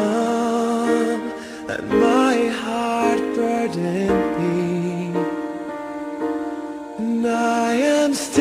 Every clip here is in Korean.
come my heart burden be And I am still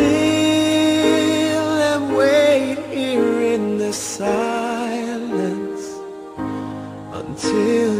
and wait here in the silence Until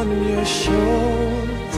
on your shoulders.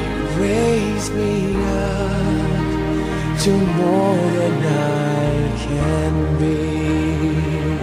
You raise me up to more than I can be.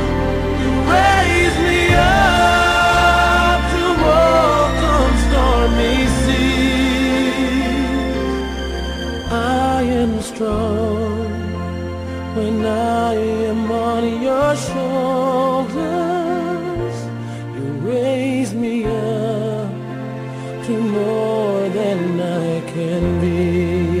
more than I can be.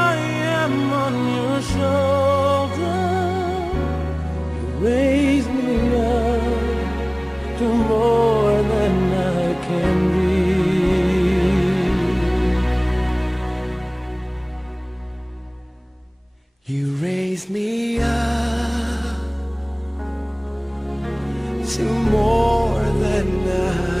more than I.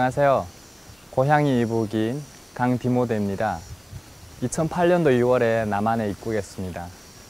안녕하세요. 고향이 이북인 강디모데입니다. 2008년도 6월에 남한에 입국했습니다.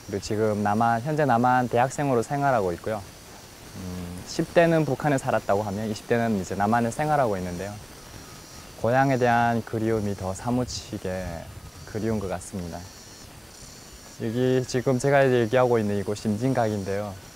그리고 지금 남한 현재 남한 대학생으로 생활하고 있고요. 음, 10대는 북한에 살았다고 하면 20대는 이제 남한에 생활하고 있는데요. 고향에 대한 그리움이 더 사무치게 그리운 것 같습니다. 여기 지금 제가 얘기하고 있는 이곳 심진각인데요.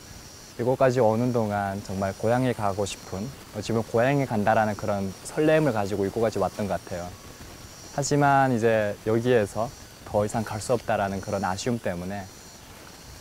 이곳까지 오는 동안 정말 고향에 가고 싶은 어, 지금 고향에 간다라는 그런 설렘을 가지고 이곳까지 왔던 것 같아요. 하지만 이제 여기에서 더 이상 갈 수 없다라는 그런 아쉬움 때문에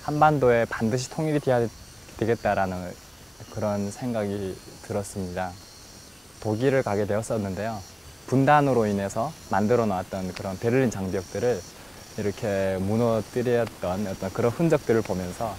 한반도에 반드시 통일이 돼야 되겠다라는 그런 생각이 들었습니다. 독일을 가게 되었었는데요. 분단으로 인해서 만들어 놨던 그런 베를린 장벽들을 이렇게 무너뜨렸던 어떤 그런 흔적들을 보면서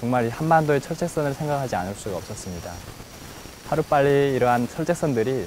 정말 이 한반도의 철책선을 생각하지 않을 수가 없었습니다. 하루빨리 이러한 철책선들이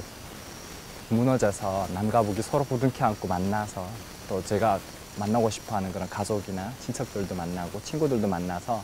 무너져서 남과 북이 서로 부둥켜 안고 만나서 또 제가 만나고 싶어 하는 그런 가족이나 친척들도 만나고 친구들도 만나서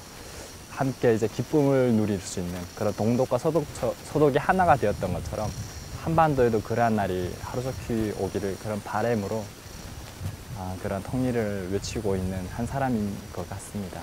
함께 이제 기쁨을 누릴 수 있는 그런 동독과 서독, 서독이 하나가 되었던 것처럼 한반도에도 그러한 날이 하루속히 오기를 그런 바램으로 아, 그런 통일을 외치고 있는 한 사람인 것 같습니다.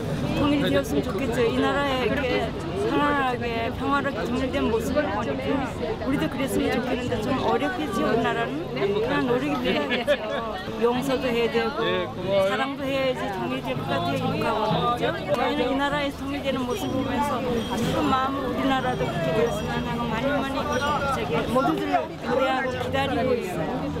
통일이 되었으면 좋겠죠. 이 나라에 이렇게 편안하게 평화롭게 정리된 모습을 보니까 우리도 그랬으면 좋겠는데 좀 어렵겠지 우리나라는 그런 노력이 필요하겠죠. 용서도 해야 되고 사랑도 해야지 통일될 것 같아요. 그죠? 저희는 이 나라에서 통일되는 모습을 보면서 조금 마음은 우리나라도 그렇게 되었으면 하고 많이 많이 모두들 노래하고 기다리고 있어요.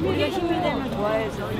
우리가 힘이 되면 좋아야죠.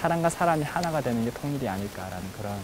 사람과 사람이 하나가 되는 게 통일이 아닐까라는 그런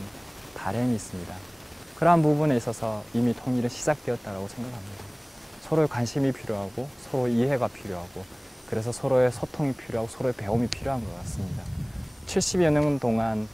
바람이 있습니다. 그러한 부분에 있어서 이미 통일은 시작되었다고 생각합니다. 서로의 관심이 필요하고 서로 이해가 필요하고 그래서 서로의 소통이 필요하고 서로의 배움이 필요한 것 같습니다. 70여 년 동안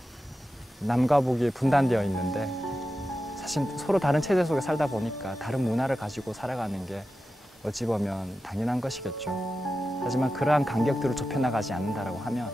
남과 북이 분단되어 있는데 사실 서로 다른 체제 속에 살다 보니까 다른 문화를 가지고 살아가는 게 어찌 보면 당연한 것이겠죠. 하지만 그러한 간격들을 좁혀나가지 않는다라고 하면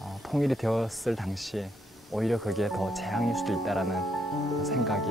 어, 통일이 되었을 당시에 오히려 그게 더 재앙일 수도 있다라는 생각이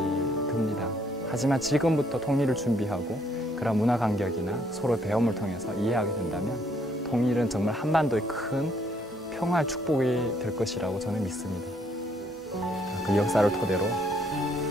듭니다. 하지만 지금부터 통일을 준비하고 그런 문화 간격이나 서로 배움을 통해서 이해하게 된다면 통일은 정말 한반도의 큰 평화의 축복이 될 것이라고 저는 믿습니다. 그 역사를 토대로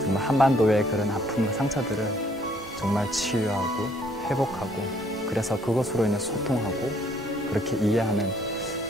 정말 한반도의 그런 아픔과 상처들을 정말 치유하고 회복하고 그래서 그것으로 인해 소통하고 그렇게 이해하는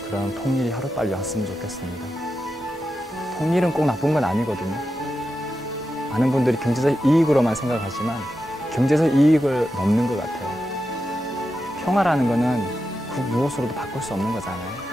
그런 통일이 하루빨리 왔으면 좋겠습니다. 통일은 꼭 나쁜 건 아니거든요. 많은 분들이 경제적 이익으로만 생각하지만 경제적 이익을 넘는 것 같아요. 평화라는 거는 그 무엇으로도 바꿀 수 없는 거잖아요.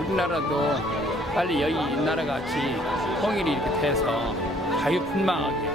우리나라도 빨리 여기 이 나라 같이 통일이 이렇게 돼서 자유분방하게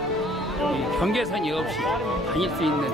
이 경계선이 없이 다닐 수 있는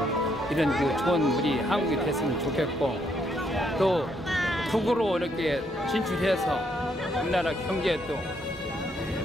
이런 그 좋은 우리 한국이 됐으면 좋겠고 또 북으로 이렇게 진출해서 우리나라 경제도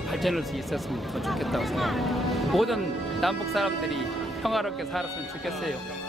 발전할 수 있었으면 더 좋겠다고 생각합니다. 모든 남북 사람들이 평화롭게 살았으면 좋겠어요.